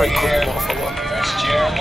Straight cookie, motherfucker. That's. I'm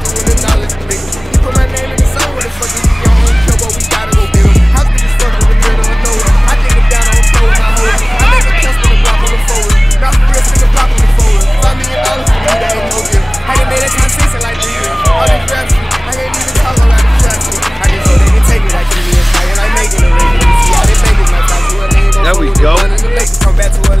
Back to Atlanta